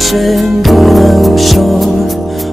trece în gână ușor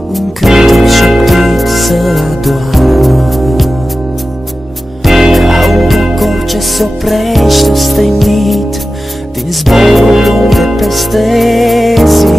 Un cântec șoptit să adoară Ca un cocor ce se oprește ostenit Din zborul lung de peste zi.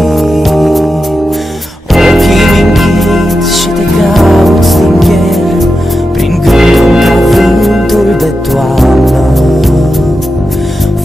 Și te cauți din Prin gândul ca vântul de toamnă.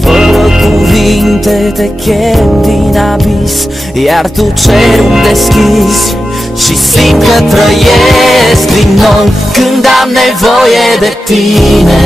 Fără te chem din abis iar tu cerul deschizi și simt că trăiesc din nou Când am nevoie de tine.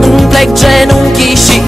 Îmi plec genunchii și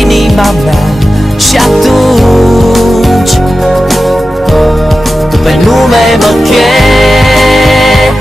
inima mea Și atunci Tu pe nume mă chem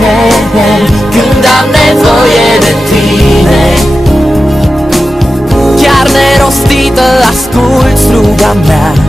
Când am nevoie de tine. Chiar nerostită asculți ruga mea Căci tu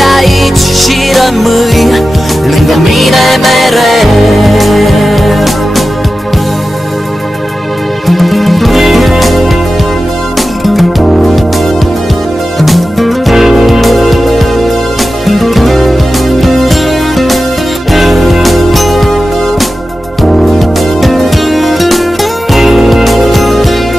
ești aici și rămâi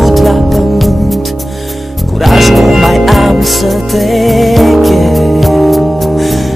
căzut la pământ. Curaj nu mai am să te chem.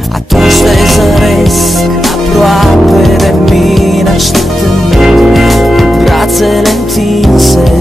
Atunci te zăresc aproape de mine Așteptând. Cu brațele întinse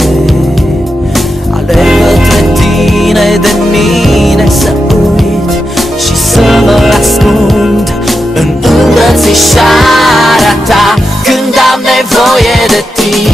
Alerg către tine de mine să uit Și să mă ascund în îmbrățișarea ta. Când am nevoie de tine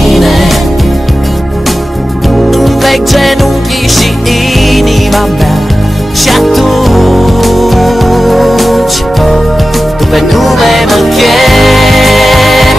pe nume mă chem.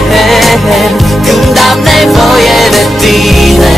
Când am nevoie de tine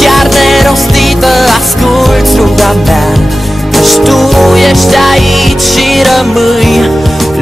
Chiar nerostită asculți ruga mea. Căci tu ești aici și rămâi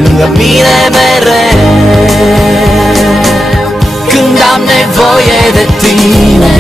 Lângă mine mereu. Când am nevoie de tine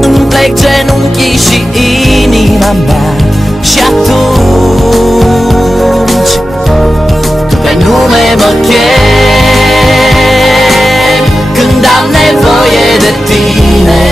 Îmi plec genunchii și inima mea de tine.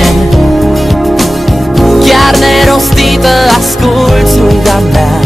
Chiar nerostită asculți ruga mea.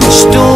Căci tu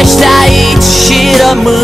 ești aici și rămâi. Lângă mine mereu